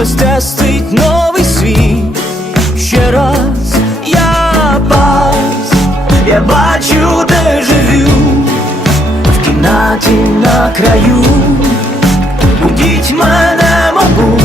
хтось тестить новий світ. Ще раз я пас, я бачу дежавю в кімнаті на краю. Будіть мене, мабуть,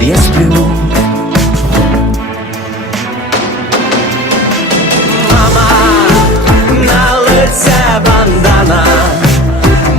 я сплю. Мама, на лице бандана,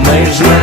ми ж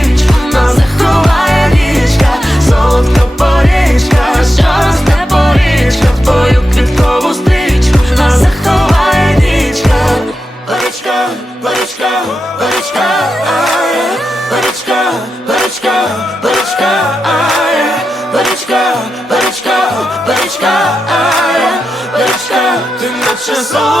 soul.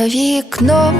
За вікном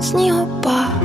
снігопад.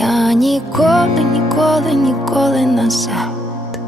Я ніколи, ніколи, ніколи назад.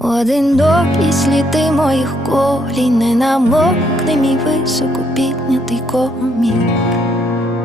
Одинокі сліди моїх колін Не намокне мій високо піднятий комір.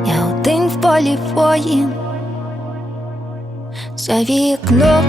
Я один в полі воїн. За вікном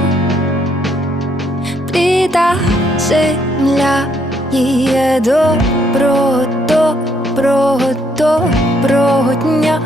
Бліда земля їє доброго, доброго, доброго дня.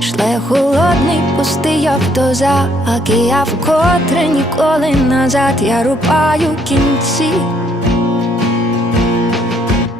Шле холодний пустий автозак, і я вкотре ніколи назад. Я рубаю кінці,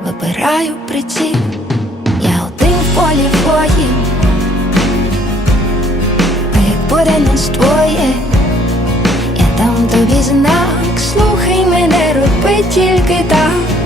вибираю приціл, я один в полі воїн, а як буде нас двоє я дам тобі знак, слухай мене, роби тільки так,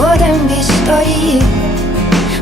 будем в історії,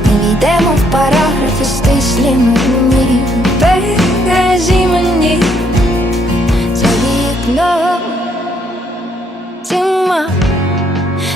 ми війдемо в параграфи стислі мені, березі мені за вікном зима.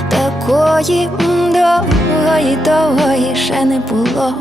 Такої довгої, довгої ще не було,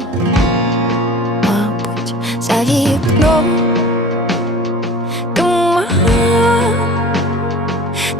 мабуть, за вікном.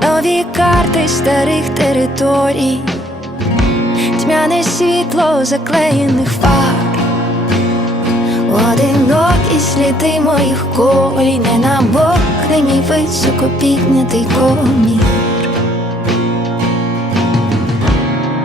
Нові карти старих територій, тьмяне світло заклеєних фар, одинокі сліди моїх колій, не намокне мій високо піднятий комір.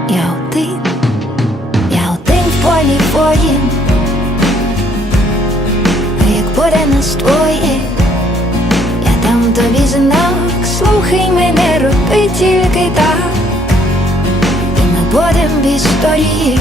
Я один, я один в полі воїн, як буде нас двоє я дам тобі знак, слухай мене, роби тільки так, і будем в історії,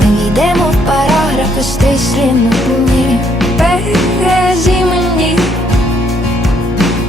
ми війдемо в параграфи стислі нудні, березі мені,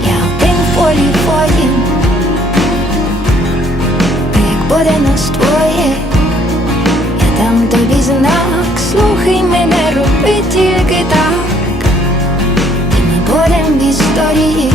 я один в полі воїн, як буде нас двоє, я дам тобі знак, слухай мене, роби тільки так. І ми будем в історії,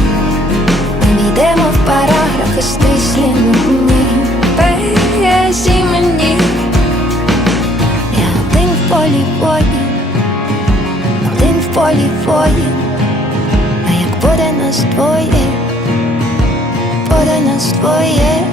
ми війдемо в параграфи стислі в полі. Воїн, а як буде нас двоє, буде нас двоє,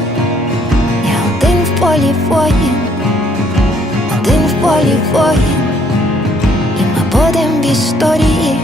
я один в полі воїн, один в полі воїн, і ми будем в історії.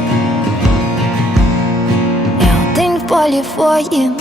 Я один в полі воїн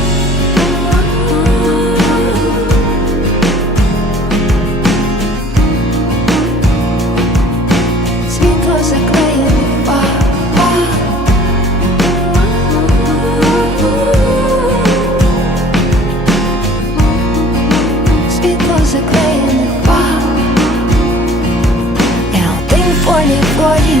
болі твої,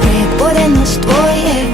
прибуде нас твоє,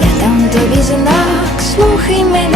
я там тобі знак, слухай мене.